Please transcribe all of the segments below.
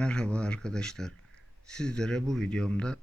Merhaba arkadaşlar. Sizlere bu videomda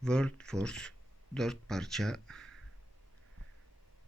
World Force 4 parça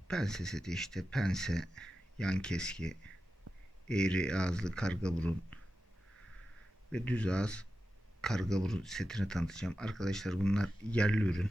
pense seti işte pense, yan keski, eğri ağızlı karga burun ve düz ağız karga burun setini tanıtacağım. Arkadaşlar bunlar yerli ürün.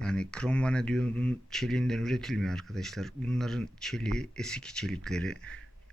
Yani krom vanadiyonun çeliğinden üretilmiyor arkadaşlar. Bunların çeliği eski çelikleri.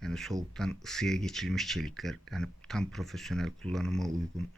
Yani soğuktan ısıya geçilmiş çelikler. Yani tam profesyonel kullanıma uygun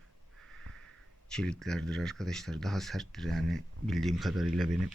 çeliklerdir arkadaşlar. Daha serttir yani bildiğim kadarıyla benim.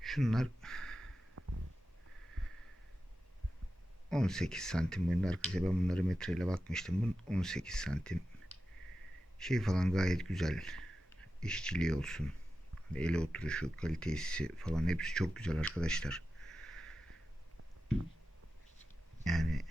Şunlar 18 santim boyunda arkadaşlar. Ben bunları metreyle bakmıştım. Bunun 18 santim. Şey falan gayet güzel. İşçiliği olsun. Hani ele oturuşu, kalitesi falan hepsi çok güzel arkadaşlar. Yani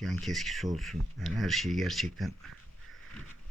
yan keskisi olsun. Yani her şeyi gerçekten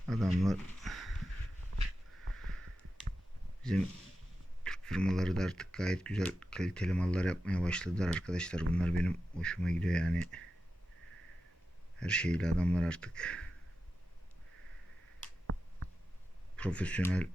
adamlar bizim Türk firmaları da artık gayet güzel kaliteli mallar yapmaya başladılar arkadaşlar. Bunlar benim hoşuma gidiyor yani. Her şeyle adamlar artık profesyonel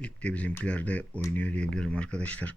ligde bizimkiler de oynuyor diyebilirim arkadaşlar.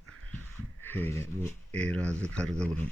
Şöyle bu eğrazı karga burun.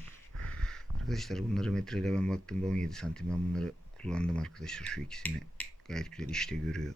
Arkadaşlar bunları metreyle ben baktığımda 17 santim. Ben bunları kullandım arkadaşlar şu ikisini. Gayet güzel işte görüyor.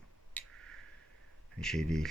Hani şey değil.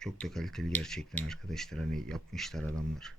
Çok da kaliteli gerçekten arkadaşlar. Hani yapmışlar adamlar.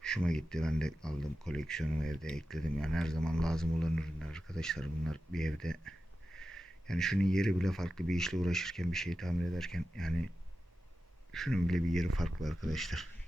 Hoşuma gitti. Ben de aldım koleksiyonu evde ekledim. Yani her zaman lazım olan ürünler arkadaşlar. Bunlar bir evde yani şunun yeri bile farklı bir işle uğraşırken bir şey tamir ederken yani şunun bile bir yeri farklı arkadaşlar.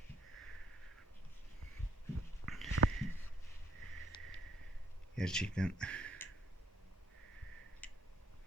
Gerçekten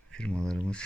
firmalarımız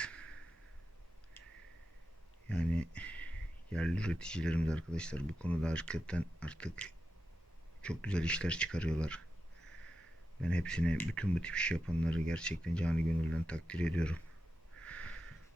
yani yerli üreticilerimiz arkadaşlar bu konuda hakikaten artık çok güzel işler çıkarıyorlar. Ben hepsini bütün bu tip iş yapanları gerçekten canı gönülden takdir ediyorum.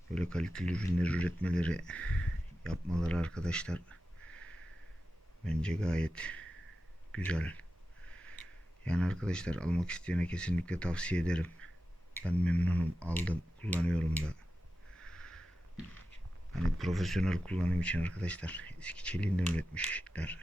Böyle kaliteli ürünler üretmeleri yapmaları arkadaşlar bence gayet güzel. Yani arkadaşlar almak isteyene kesinlikle tavsiye ederim. Ben memnunum. Aldım. Kullanıyorum da. Hani profesyonel kullanım için arkadaşlar eski çeliğinden üretmişler.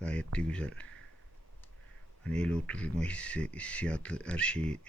Gayet de güzel. Hani ele oturma hissi, hissiyatı, her şeyi.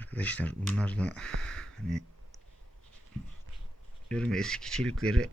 Arkadaşlar bunlar da hani diyorum eski çelikleri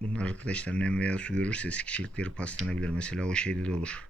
bunlar arkadaşlar nem veya su görürse eski çelikleri paslanabilir. Mesela o şeyde de olur.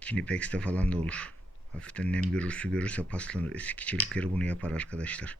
Kinipex'te falan da olur. Hafiften nem görür su görürse paslanır. Eski çelikleri bunu yapar arkadaşlar.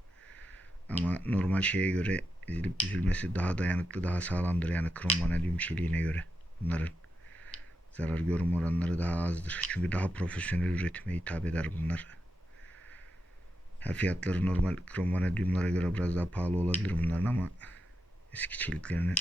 Ama normal şeye göre ezilip üzülmesi daha dayanıklı daha sağlamdır. Yani krom vanadyum çeliğine göre bunların zarar görme oranları daha azdır. Çünkü daha profesyonel üretime hitap eder bunlar. Ha, fiyatları normal krom vanadyumlara göre biraz daha pahalı olabilir bunların ama eski çeliklerinin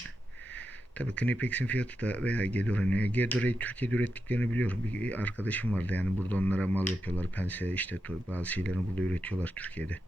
Tabii Knipex'in fiyatı da veya Gedora'nın Gedora'yı Türkiye'de ürettiklerini biliyorum. Bir arkadaşım vardı yani burada onlara mal yapıyorlar. Pense işte bazı şeylerini burada üretiyorlar Türkiye'de.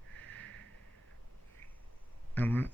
Ama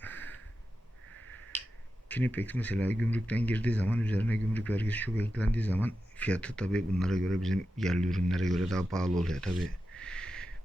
Knipex mesela gümrükten girdiği zaman üzerine gümrük vergisi çok eklendiği zaman fiyatı tabi bunlara göre bizim yerli ürünlere göre daha pahalı oluyor. Tabi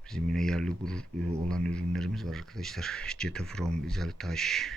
bizim yine yerli gurur olan ürünlerimiz var arkadaşlar. Jetafrom, İzeltaş,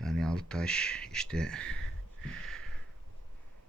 yani Altaş işte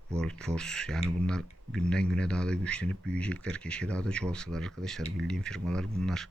World Force yani bunlar günden güne daha da güçlenip büyüyecekler. Keşke daha da çoğalsalar arkadaşlar. Bildiğim firmalar bunlar.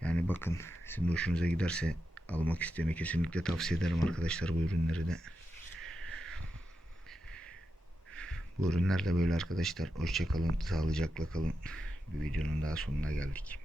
Yani bakın sizin hoşunuza giderse almak isteyene kesinlikle tavsiye ederim arkadaşlar bu ürünleri de. Bu ürünler de böyle arkadaşlar. Hoşçakalın, sağlıcakla kalın. Bir videonun daha sonuna geldik.